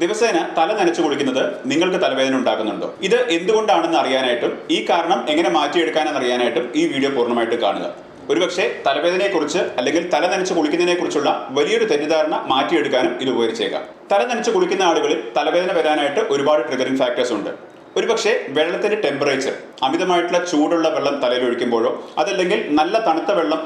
ദിവസേന തല നനച്ചു കുളിക്കുന്നത് നിങ്ങൾക്ക് തലവേദന ഉണ്ടാക്കുന്നുണ്ടോ? ഇത് എന്തുകൊണ്ടാണെന്ന് അറിയാനായിട്ടും ഈ കാരണം എങ്ങനെ മാറ്റിയെടുക്കാനെന്ന് അറിയാനായിട്ടും ഈ വീഡിയോ പൂർണമായിട്ട് കാണുക. ഒരുപക്ഷെ തലവേദനയെക്കുറിച്ച് അല്ലെങ്കിൽ തല നനച്ച് കുളിക്കുന്നതിനെക്കുറിച്ചുള്ള വലിയൊരു തെറ്റിദ്ധാരണ മാറ്റിയെടുക്കാനും ഇത് ഉപകരിച്ചേക്കാം. തല നനച്ച് കുളിക്കുന്ന ആളുകളിൽ തലവേദന വരാനായിട്ട് ഒരുപാട് ട്രിഗറിംഗ് ഫാക്ടേഴ്സ് ഉണ്ട്. ഒരുപക്ഷെ വെള്ളത്തിന്റെ ടെമ്പറേച്ചർ അമിതമായിട്ടുള്ള ചൂടുള്ള വെള്ളം തലയിൽ ഒഴിക്കുമ്പോഴോ അതല്ലെങ്കിൽ നല്ല തണുത്ത വെള്ളം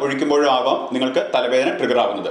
ഒഴിക്കുമ്പോഴോ ആവാം നിങ്ങൾക്ക് തലവേദന ട്രിഗർ ആവുന്നത്.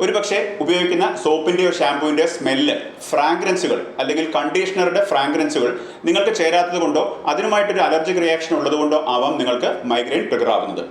ഒരുപക്ഷെ ഉപയോഗിക്കുന്ന സോപ്പിന്റെയോ ഷാമ്പുവിന്റെയോ സ്മെല്ല് ഫ്രാഗ്രൻസുകൾ അല്ലെങ്കിൽ കണ്ടീഷണറുടെ ഫ്രാഗ്രൻസുകൾ നിങ്ങൾക്ക് ചേരാത്തത് കൊണ്ടോ അതിനുമായിട്ടൊരു അലർജിക് റിയാക്ഷൻ ഉള്ളതുകൊണ്ടോ ആവാം നിങ്ങൾക്ക് മൈഗ്രെയിൻ ട്രിഗർ ആവുന്നത്.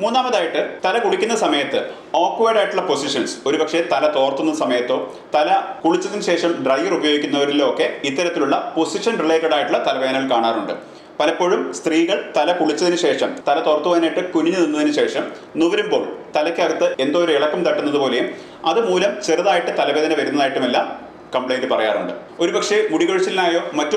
മൂന്നാമതായിട്ട് തല കുളിക്കുന്ന സമയത്ത് ഓക്വേർഡ് ആയിട്ടുള്ള പൊസിഷൻസ് ഒരുപക്ഷെ തല തോർത്തുന്ന സമയത്തോ തല കുളിച്ചതിന് ശേഷം ഡ്രയർ ഉപയോഗിക്കുന്നവരിലോ ഒക്കെ ഇത്തരത്തിലുള്ള പൊസിഷൻ റിലേറ്റഡ് ആയിട്ടുള്ള തലവേദനകൾ കാണാറുണ്ട്. പലപ്പോഴും സ്ത്രീകൾ തല കുളിച്ചതിന് ശേഷം തല തുറത്തുവാനായിട്ട് കുനിഞ്ഞു നിന്നതിന് ശേഷം നുവരുമ്പോൾ തലയ്ക്കകത്ത് എന്തോ ഒരു ഇളക്കം തട്ടുന്നത് പോലെയും അതുമൂലം ചെറുതായിട്ട് തലവേദന വരുന്നതായിട്ടുമെല്ലാം കംപ്ലൈന്റ് പറയാറുണ്ട്. ഒരുപക്ഷെ മുടികൊഴിച്ചിലിനായോ മറ്റു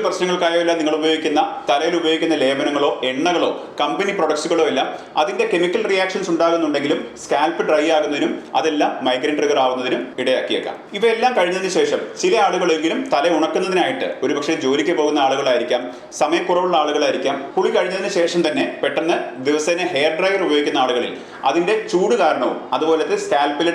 പ്രശ്നങ്ങൾക്കായോ എല്ലാം നിങ്ങൾ ഉപയോഗിക്കുന്ന തലയിൽ ഉപയോഗിക്കുന്ന ലേപനങ്ങളോ എണ്ണകളോ കമ്പനി പ്രൊഡക്ട്സുകളോ എല്ലാം അതിന്റെ കെമിക്കൽ റിയാക്ഷൻസ് ഉണ്ടാകുന്നുണ്ടെങ്കിലും സ്കാൽപ്പ് ഡ്രൈ ആകുന്നതിനും അതെല്ലാം മൈഗ്രൈൻ ട്രിഗർ ആവുന്നതിനും ഇടയാക്കിയേക്കാം. ഇവയെല്ലാം കഴിഞ്ഞതിന് ശേഷം ചില ആളുകളെങ്കിലും തല ഉണക്കുന്നതിനായിട്ട് ഒരുപക്ഷെ ജോലിക്ക് പോകുന്ന ആളുകളായിരിക്കാം സമയക്കുറവുള്ള ആളുകളായിരിക്കാം കുളി കഴിഞ്ഞതിന് ശേഷം തന്നെ പെട്ടെന്ന് ദിവസേന ഹെയർ ഡ്രയർ ഉപയോഗിക്കുന്ന ആളുകളിൽ അതിന്റെ ചൂട് കാരണവും അതുപോലത്തെ സ്കാൽപ്പിലെ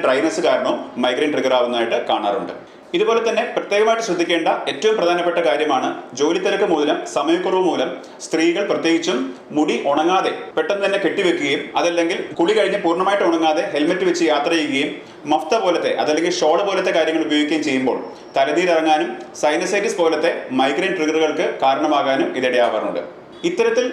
ഡ്രൈനസ് കാരണവും മൈഗ്രൈൻ ട്രിഗർ ആവുന്നതായിട്ട് കാണാറുണ്ട്. ഇതുപോലെ തന്നെ പ്രത്യേകമായിട്ട് ശ്രദ്ധിക്കേണ്ട ഏറ്റവും പ്രധാനപ്പെട്ട കാര്യമാണ് ജോലി തിരക്ക് മൂലം സമയക്കുറവ് മൂലം സ്ത്രീകൾ പ്രത്യേകിച്ചും മുടി ഉണങ്ങാതെ പെട്ടെന്ന് തന്നെ കെട്ടിവെക്കുകയും അതല്ലെങ്കിൽ കുളി കഴിഞ്ഞ് പൂർണമായിട്ട് ഉണങ്ങാതെ ഹെൽമെറ്റ് വെച്ച് യാത്ര ചെയ്യുകയും മഫ്ത പോലത്തെ അതല്ലെങ്കിൽ ഷോൾ പോലത്തെ കാര്യങ്ങൾ ഉപയോഗിക്കുകയും ചെയ്യുമ്പോൾ തലനീരിറങ്ങാനും സൈനസൈറ്റിസ് പോലത്തെ മൈഗ്രെയിൻ ട്രിഗറുകൾക്ക് കാരണമാകാനും ഇതിടയാവാറുണ്ട്. ഇത്തരത്തിൽ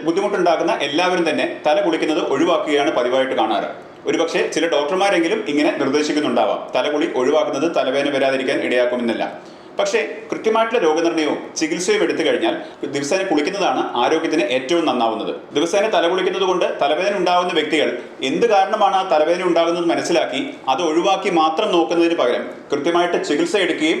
ബുദ്ധിമുട്ടുണ്ടാകുന്ന എല്ലാവരും തന്നെ തല കുളിക്കുന്നത് ഒഴിവാക്കുകയാണ് പതിവായിട്ട് കാണാറ്. ഒരുപക്ഷെ ചില ഡോക്ടർമാരെങ്കിലും ഇങ്ങനെ നിർദ്ദേശിക്കുന്നുണ്ടാവാം. തലകുളി ഒഴിവാക്കുന്നത് തലവേദന വരാതിരിക്കാൻ ഇടയാക്കുമെന്നില്ല. പക്ഷേ കൃത്യമായിട്ടുള്ള രോഗനിർണയവും ചികിത്സയും എടുത്തു കഴിഞ്ഞാൽ ദിവസേന കുളിക്കുന്നതാണ് ആരോഗ്യത്തിന് ഏറ്റവും നന്നാവുന്നത്. ദിവസേന തല കുളിക്കുന്നത് കൊണ്ട് തലവേദന ഉണ്ടാകുന്ന വ്യക്തികൾ എന്ത് കാരണമാണ് ആ തലവേദന ഉണ്ടാകുന്നത് മനസ്സിലാക്കി അത് ഒഴിവാക്കി മാത്രം നോക്കുന്നതിന് പകരം കൃത്യമായിട്ട് ചികിത്സ എടുക്കുകയും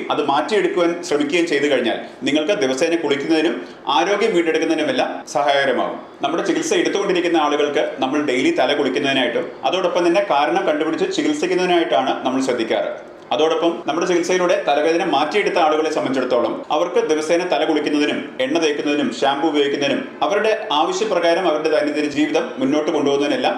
അത് മാറ്റിയെടുക്കുവാൻ ശ്രമിക്കുകയും ചെയ്തു കഴിഞ്ഞാൽ നിങ്ങൾക്ക് ദിവസേന കുളിക്കുന്നതിനും ആരോഗ്യം വീണ്ടെടുക്കുന്നതിനുമെല്ലാം സഹായകരമാകും. നമ്മുടെ ചികിത്സ എടുത്തുകൊണ്ടിരിക്കുന്ന ആളുകൾക്ക് നമ്മൾ ഡെയിലി തല കുളിക്കുന്നതിനായിട്ടും അതോടൊപ്പം തന്നെ കാരണം കണ്ടുപിടിച്ച് ചികിത്സിക്കുന്നതിനായിട്ടാണ് നമ്മൾ ശ്രദ്ധിക്കാറ്. അതോടൊപ്പം നമ്മുടെ ചികിത്സയിലൂടെ തലവേദന മാറ്റിയെടുത്ത ആളുകളെ സംബന്ധിച്ചിടത്തോളം അവർക്ക് ദിവസേന തല കുളിക്കുന്നതിനും എണ്ണ തേക്കുന്നതിനും ഷാമ്പു ഉപയോഗിക്കുന്നതിനും അവരുടെ ആവശ്യപ്രകാരം അവരുടെ ദൈനംദിന ജീവിതം മുന്നോട്ട് കൊണ്ടുപോകുന്നതിനെല്ലാം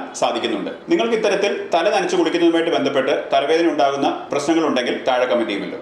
സാധിക്കുന്നുണ്ട്. നിങ്ങൾക്ക് ഇത്തരത്തിൽ തല നനച്ചു കുളിക്കുന്നതുമായിട്ട് ബന്ധപ്പെട്ട് തലവേദന ഉണ്ടാകുന്ന പ്രശ്നങ്ങളുണ്ടെങ്കിൽ താഴെ കമന്റ് ചെയ്യുമല്ലോ.